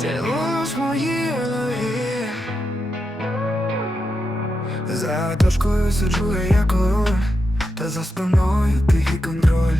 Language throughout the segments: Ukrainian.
Це лиш мої ноги За дошкою сиджу я як король Та за спиною тихий контроль.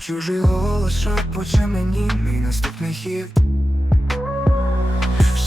Чужий голос поче мені мій наступний хід.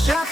Шах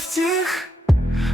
втіх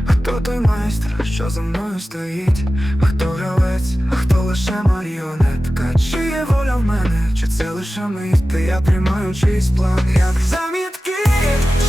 Хто той майстер, що за мною стоїть? Хто гравець, а хто лише маріонетка? Чи є воля в мене, чи це лише мить? Та я приймаю чийсь план, як замітки,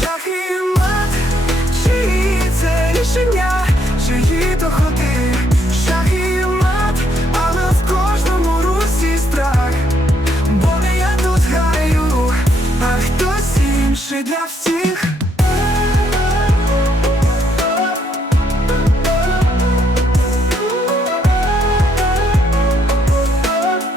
шах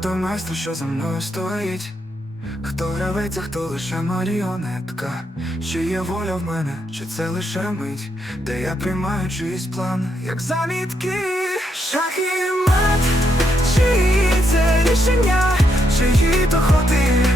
той майстер, що за мною стоїть? Хто гравець, хто лише маріонетка? Чи є воля в мене, чи це лише мить, де я приймаю чийсь план, як замітки, шах і мат, чиї це рішення, чиї то ходи,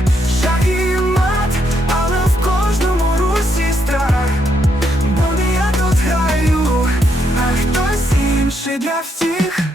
шах і мат, але в кожному русі страх, бо не я тут граю, а хтось інший для всіх.